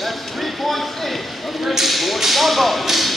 That's 3.6.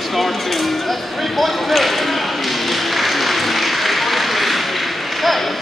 starts in. That's three points two. Okay.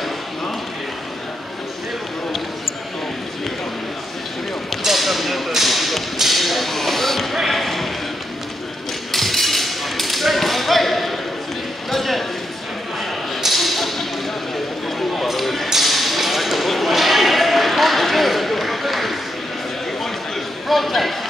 Protest.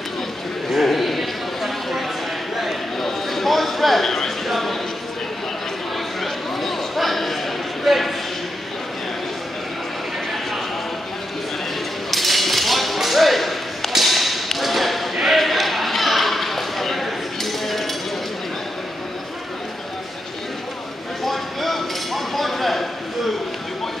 One point there. Two. Two points.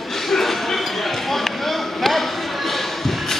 Next.